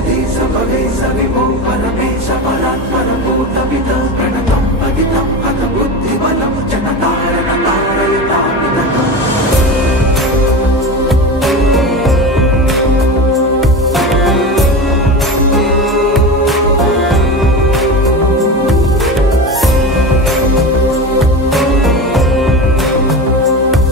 Suti sa bagay, sabi mong panamig sa parat, para po tabi-tabi.